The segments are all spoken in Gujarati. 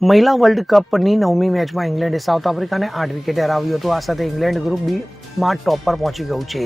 મહિલા વર્લ્ડ કપની નવમી મેચમાં ઇંગ્લેન્ડે સાઉથ આફ્રિકાને આઠ વિકેટે હરાવ્યું હતું. આ સાથે ઇંગ્લેન્ડ ગ્રુપ બીમાં ટોપ પર પહોંચી ગયું છે.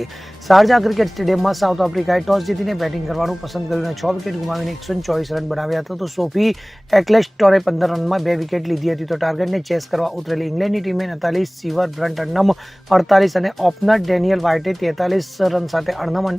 શારજા ક્રિકેટ સ્ટેડિયમમાં સાઉથ આફ્રિકાએ ટોસ જીતીને બેટિંગ કરવાનું પસંદ કર્યું અને છ વિકેટ ગુમાવીને એકસો ચોવીસ રન બનાવ્યા હતા. તો સોફી એક્લેસ્ટોરે પંદર રનમાં બે વિકેટ લીધી હતી. તો ટાર્ગેટને ચેસ કરવા ઉતરેલી ઇંગ્લેન્ડની ટીમે નતાલીસ, સિવર બ્રન્ટ અણનમ અડતાલીસ અને ઓપનર ડેનિયલ વાઇટે તેતાલીસ રન સાથે અર્ણમ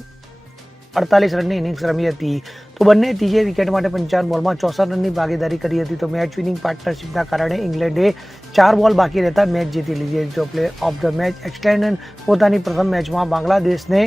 અડતાલીસ રનની ઇનિંગ્સ રમી હતી. તો બંને ત્રીજે વિકેટ માટે પંચાવન બોલમાં ચોસઠ રનની ભાગીદારી કરી હતી. તો મેચ વિનિંગ પાર્ટનરશિપના કારણે ઇંગ્લેન્ડે ચાર બોલ બાકી રહેતા મેચ જીતી લીધી હતી. તો પ્લે ઓફ ધ મેચ એક્સટેન્ડન પોતાની પ્રથમ મેચમાં બાંગ્લાદેશને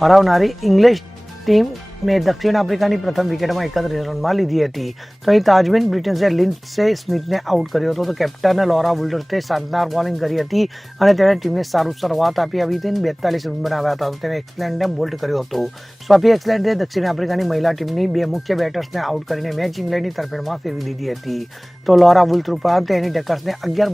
હરાવનારી ઇંગ્લિશ ટીમ મેં દક્ષિણ આફ્રિકાની પ્રથમ વિકેટમાં એકત્રીસ રનમાં લીધી હતી. તો અહીં તાજમેન બ્રિટન્સે લિન્સે સ્મિથને આઉટ કર્યો હતો. તો કેપ્ટન લોરા વુલ્ડર્સે શાનદાર બોલિંગ કરી હતી અને તેણે ટીમને સારું શરૂઆત આપી. આવી હતી બેતાલીસ રન બનાવ્યા હતા. તો તેણે એક્સલેન્ડને બોલ્ટ કર્યો હતો. સ્વાફી એક્સલેન્ડે દક્ષિણ આફ્રિકાની મહિલા ટીમની બે મુખ્ય બેટર્સને આઉટ કરીને મેચ ઇંગ્લેન્ડની તરફેણમાં ફેરવી દીધી હતી. તો લોરા વુલ્ટ ઉપરાંત તેની ડકર્સને અગિયાર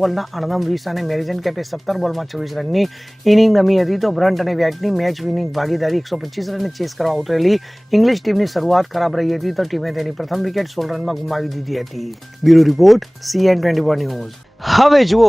બોલના અણનમ વીસ અને મેરિજન કેપે સત્તર બોલમાં છવ્વીસ રનની ઇનિંગ રમી હતી. તો બ્રન્ટ અને વ્યાટની મેચ વિનિંગ ભાગીદારી એકસો પચીસ રનને ચેસ કરવા ઉતરેલી. ઇંગ્લિશ ટીમની શરૂઆત ખરાબ રહી હતી તો ટીમે તેની પ્રથમ વિકેટ સોળ રનમાં ગુમાવી દીધી હતી. Bureau report CN twenty one news. હવે જુઓ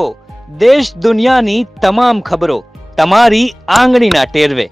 દેશ દુનિયાની તમામ ખબરો તમારી આંગળીના ટેરવે.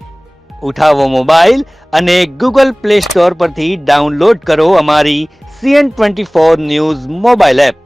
ઉઠાવો મોબાઈલ અને ગૂગલ પ્લે સ્ટોર પરથી ડાઉનલોડ કરો અમારી CN twenty four news mobile app.